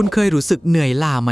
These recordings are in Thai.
คุณเคยรู้สึกเหนื่อยล้าไหม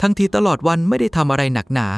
ทั้งที่ตลอดวันไม่ได้ทำอะไรหนักหนา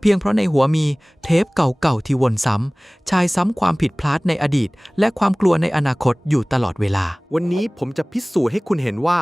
เพียงเพราะในหัวมีเทปเก่าๆที่วนซ้ำชายซ้ำความผิดพลาดในอดีต และความกลัวในอนาคตอยู่ตลอดเวลา วันนี้ผมจะพิสูจน์ให้คุณเห็นว่า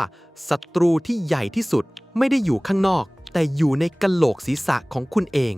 ศัตรูที่ใหญ่ที่สุดไม่ได้อยู่ข้างนอก แต่อยู่ในกะโหลกศีรษะของคุณเอง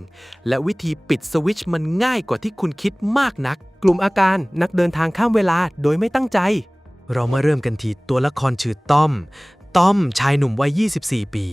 และวิธีปิดสวิตช์มันง่ายกว่าที่คุณคิดมากนัก กลุ่มอาการนักเดินทางข้ามเวลาโดยไม่ตั้งใจ เรามาเริ่มกันที่ตัวละครชื่อต้อม ต้อมชายหนุ่มวัย 24 ปี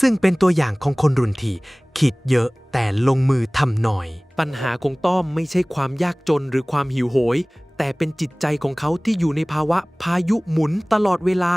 ซึ่งเป็นตัวอย่างของคนรุ่นที่คิดเยอะแต่ลงมือทำหน่อย ปัญหาของต้อมไม่ใช่ความยากจนหรือความหิวโหย แต่เป็นจิตใจของเขาที่อยู่ในภาวะพายุหมุนตลอดเวลา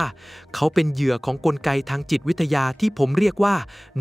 เขาเป็นเหยื่อของกลไกทางจิตวิทยาที่ผมเรียกว่า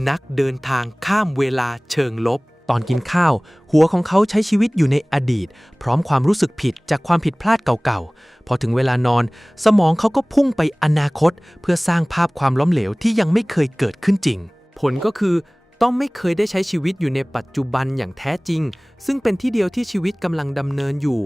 นักเดินทางข้ามเวลาเชิงลบ ตอนกินข้าว หัวของเขาใช้ชีวิตอยู่ในอดีต พร้อมความรู้สึกผิดจากความผิดพลาดเก่าๆ พอถึงเวลานอน สมองเขาก็พุ่งไปอนาคต เพื่อสร้างภาพความล้มเหลวที่ยังไม่เคยเกิดขึ้นจริง ผลก็คือต้อมไม่เคยได้ใช้ชีวิตอยู่ในปัจจุบันอย่างแท้จริง ซึ่งเป็นที่เดียวที่ชีวิตกำลังดำเนินอยู่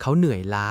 เขาเหนื่อยล้า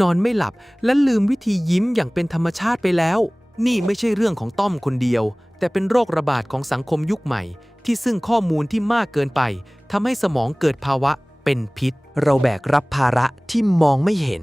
นอนไม่หลับ และลืมวิธียิ้มอย่างเป็นธรรมชาติไปแล้ว นี่ไม่ใช่เรื่องของต้อมคนเดียว แต่เป็นโรคระบาดของสังคมยุคใหม่ ที่ซึ่งข้อมูลที่มากเกินไปทำให้สมองเกิดภาวะเป็นพิษ เราแบกรับภาระที่มองไม่เห็น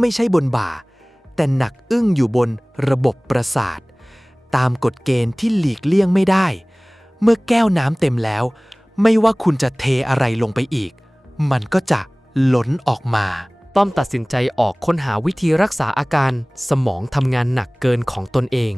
ไม่ใช่บนบ่า แต่หนักอึ้งอยู่บนระบบประสาท ตามกฎเกณฑ์ที่หลีกเลี่ยงไม่ได้ เมื่อแก้วน้ำเต็มแล้ว ไม่ว่าคุณจะเทอะไรลงไปอีก มันก็จะล้นออกมา ต้อมตัดสินใจออกค้นหาวิธีรักษาอาการสมองทำงานหนักเกินของตนเอง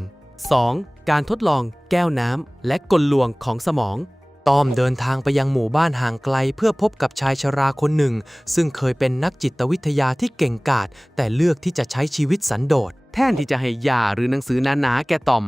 2. การทดลองแก้วน้ำและกลลวงของสมองต้อมเดินทางไปยังหมู่บ้านห่างไกลเพื่อพบกับชายชราคนหนึ่ง ซึ่งเคยเป็นนักจิตวิทยาที่เก่งกาจแต่เลือกที่จะใช้ชีวิตสันโดษ แทนที่จะให้ยาหรือหนังสือหนาๆแก่ตอม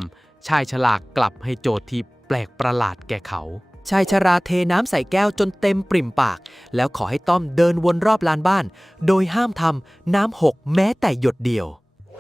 ชายฉลากกลับให้โจทย์ที่แปลกประหลาดแก่เขาชายชราเทน้ำใส่แก้วจนเต็มปริ่มปาก แล้วขอให้ต้อมเดินวนรอบลานบ้าน โดยห้ามทำน้ำหกแม้แต่หยดเดียว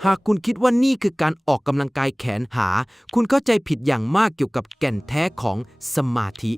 หากคุณคิดว่านี่คือการออกกำลังกายแขนหา คุณเข้าใจผิดอย่างมากเกี่ยวกับแก่นแท้ของสมาธิ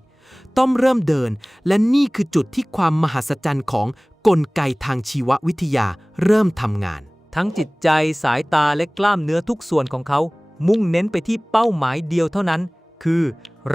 ต้อมเริ่มเดิน และนี่คือจุดที่ความมหัศจรรย์ของกลไกทางชีววิทยาเริ่มทำงาน ทั้งจิตใจสายตาและกล้ามเนื้อทุกส่วนของเขา มุ่งเน้นไปที่เป้าหมายเดียวเท่านั้น คือ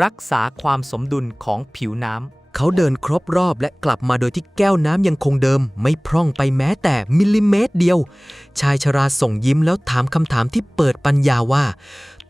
รักษาความสมดุลของผิวน้ำ เขาเดินครบรอบและกลับมาโดยที่แก้วน้ำยังคงเดิม ไม่พร่องไปแม้แต่มิลลิเมตรเดียว ชายชราส่งยิ้มแล้วถามคำถามที่เปิดปัญญาว่า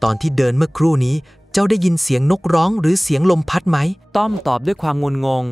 ตอนที่เดินเมื่อครู่นี้ เจ้าได้ยินเสียงนกร้องหรือเสียงลมพัดไหม ต้อมตอบด้วยความงุนงง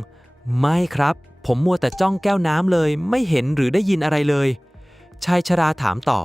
ไม่ครับ ผมมัวแต่จ้องแก้วน้ำเลย ไม่เห็นหรือได้ยินอะไรเลย ชายชราถามต่อ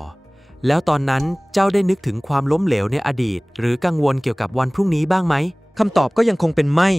แล้วตอนนั้นเจ้าได้นึกถึงความล้มเหลวในอดีต หรือกังวลเกี่ยวกับวันพรุ่งนี้บ้างไหมคำตอบก็ยังคงเป็นไม่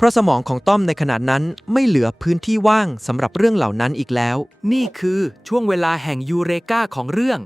เพราะสมองของต้อมในขณะนั้นไม่เหลือพื้นที่ว่างสำหรับเรื่องเหล่านั้นอีกแล้ว นี่คือช่วงเวลาแห่งยูเรกาของเรื่อง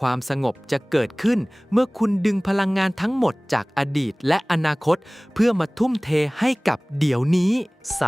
ความสงบจะเกิดขึ้นเมื่อคุณดึงพลังงานทั้งหมดจากอดีตและอนาคต เพื่อมาทุ่มเทให้กับเดี๋ยวนี้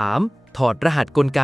3. ถอดรหัสกลไก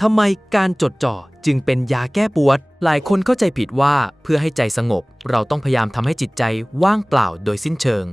ทำไมการจดจ่อจึงเป็นยาแก้ปวด หลายคนเข้าใจผิดว่าเพื่อให้ใจสงบ เราต้องพยายามทำให้จิตใจว่างเปล่าโดยสิ้นเชิง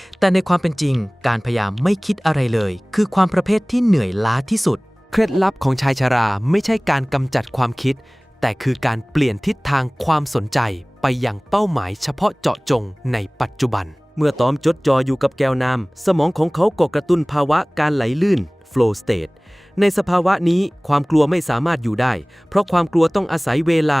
แต่ในความเป็นจริง การพยายามไม่คิดอะไรเลย คือความประเภทที่เหนื่อยล้าที่สุด เคล็ดลับของชายชราไม่ใช่การกำจัดความคิด แต่คือการเปลี่ยนทิศทางความสนใจไปยังเป้าหมายเฉพาะเจาะจงในปัจจุบัน เมื่อตอมจดจ่ออยู่กับแก้วน้ำสมองของเขาก็กระตุ้นภาวะการไหลลื่น flow state ในสภาวะนี้ความกลัวไม่สามารถอยู่ได้ เพราะความกลัวต้องอาศัยเวลา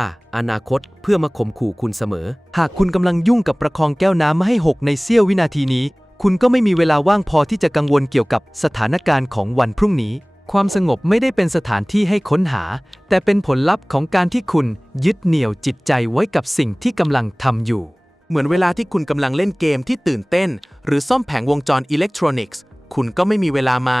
อนาคต เพื่อมาข่มขู่คุณเสมอ หากคุณกำลังยุ่งกับประคองแก้วน้ำไม่ให้หกในเสี้ยววินาทีนี้ คุณก็ไม่มีเวลาว่างพอที่จะกังวลเกี่ยวกับสถานการณ์ของวันพรุ่งนี้ ความสงบไม่ได้เป็นสถานที่ให้ค้นหา แต่เป็นผลลัพธ์ของการที่คุณยึดเหนี่ยวจิตใจไว้กับสิ่งที่กำลังทำอยู่ เหมือนเวลาที่คุณกำลังเล่นเกมที่ตื่นเต้น หรือซ่อมแผงวงจรอิเล็กทรอนิกส์ คุณก็ไม่มีเวลามา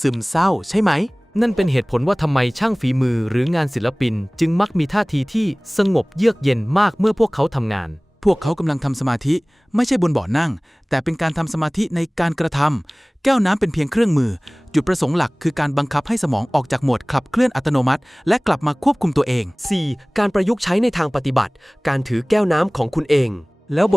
ซึมเศร้าใช่ไหม นั่นเป็นเหตุผลว่าทำไมช่างฝีมือหรืองานศิลปิน จึงมักมีท่าทีที่สงบเยือกเย็นมากเมื่อพวกเขาทำงาน พวกเขากำลังทำสมาธิไม่ใช่บนเบาะนั่ง แต่เป็นการทำสมาธิในการกระทำแก้วน้ำเป็นเพียงเครื่องมือ จุดประสงค์หลักคือการบังคับให้สมองออกจากโหมดขับเคลื่อนอัตโนมัติ และกลับมาควบคุมตัวเอง 4. การประยุกต์ใช้ในทางปฏิบัติ การถือแก้วน้ำของคุณเอง แล้วบ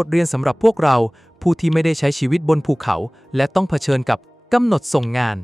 ทเรียนสำหรับพวกเรา ผู้ที่ไม่ได้ใช้ชีวิตบนภูเขา และต้องเผชิญกับกำหนดส่งงาน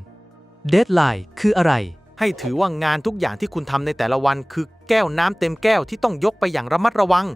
เดดไลน์คืออะไร ให้ถือว่างานทุกอย่างที่คุณทำในแต่ละวัน คือแก้วน้ำเต็มแก้วที่ต้องยกไปอย่างระมัดระวัง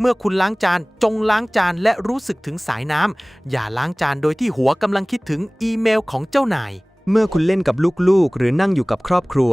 เมื่อคุณล้างจานจงล้างจานและรู้สึกถึงสายน้ำอย่าล้างจานโดยที่หัวกำลังคิดถึงอีเมลของเจ้านาย เมื่อคุณเล่นกับลูกๆ หรือนั่งอยู่กับครอบครัว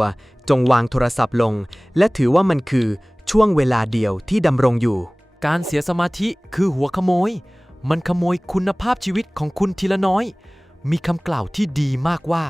จงวางโทรศัพท์ลง และถือว่ามันคือช่วงเวลาเดียวที่ดำรงอยู่ การเสียสมาธิคือหัวขโมย มันขโมยคุณภาพชีวิตของคุณทีละน้อย มีคำกล่าวที่ดีมากว่า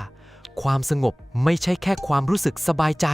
ความสงบไม่ใช่แค่ความรู้สึกสบายใจ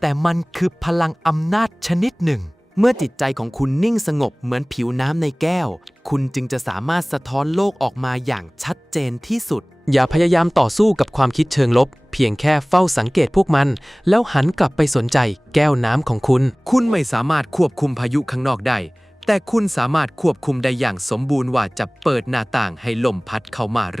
แต่มันคือพลังอำนาจชนิดหนึ่ง เมื่อจิตใจของคุณนิ่งสงบเหมือนผิวน้ำในแก้ว คุณจึงจะสามารถสะท้อนโลกออกมาอย่างชัดเจนที่สุด อย่าพยายามต่อสู้กับความคิดเชิงลบ เพียงแค่เฝ้าสังเกตพวกมัน แล้วหันกลับไปสนใจแก้วน้ำของคุณ คุณไม่สามารถควบคุมพายุข้างนอกได้ แต่คุณสามารถควบคุมได้อย่างสมบูรณ์ว่าจะเปิดหน้าต่างให้ลมพัดเข้ามาห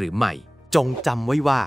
รือไม่ จงจำไว้ว่า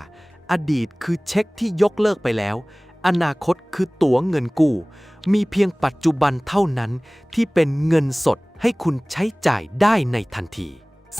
อดีตคือเช็คที่ยกเลิกไปแล้ว อนาคตคือตั๋วเงินกู้ มีเพียงปัจจุบันเท่านั้นที่เป็นเงินสดให้คุณใช้จ่ายได้ในทันที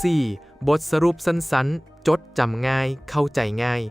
4. บทสรุปสั้นๆ จดจำง่าย เข้าใจง่าย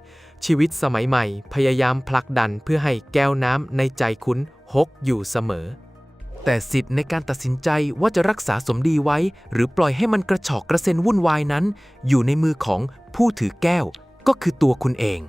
ชีวิตสมัยใหม่ พยายามผลักดันเพื่อให้แก้วน้ำในใจคุณหกอยู่เสมอ แต่สิทธิ์ในการตัดสินใจว่าจะรักษาสมดีไว้ หรือปล่อยให้มันกระฉอกกระเซ็นวุ่นวายนั้น อยู่ในมือของผู้ถือแก้ว ก็คือตัวคุณเอง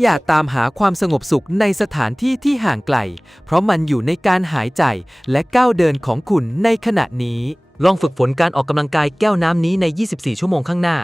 อย่าตามหาความสงบสุขในสถานที่ที่ห่างไกล เพราะมันอยู่ในการหายใจและก้าวเดินของคุณในขณะนี้ ลองฝึกฝนการออกกำลังกายแก้วน้ำนี้ใน 24 ชั่วโมงข้างหน้า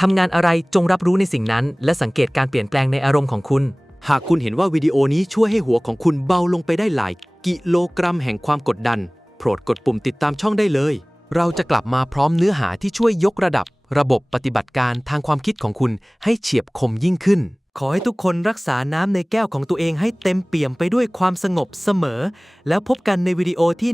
ทำงานอะไรจงรับรู้ในสิ่งนั้น และสังเกตการเปลี่ยนแปลงในอารมณ์ของคุณ หากคุณเห็นว่าวิดีโอนี้ช่วยให้หัวของคุณเบาลงไปได้หลาย กิโลกรัมแห่งความกดดัน โปรดกดปุ่มติดตามช่องได้เลย เราจะกลับมาพร้อมเนื้อหาที่ช่วยยกระดับ ระบบปฏิบัติการทางความคิดของคุณให้เฉียบคมยิ่งขึ้น ขอให้ทุกคนรักษาน้ำในแก้วของตัวเองให้เต็มเปี่ยมไปด้วยความสงบเสมอ แล้วพบกันในวิดีโอที่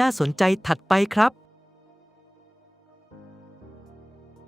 น่าสนใจถัดไปครับ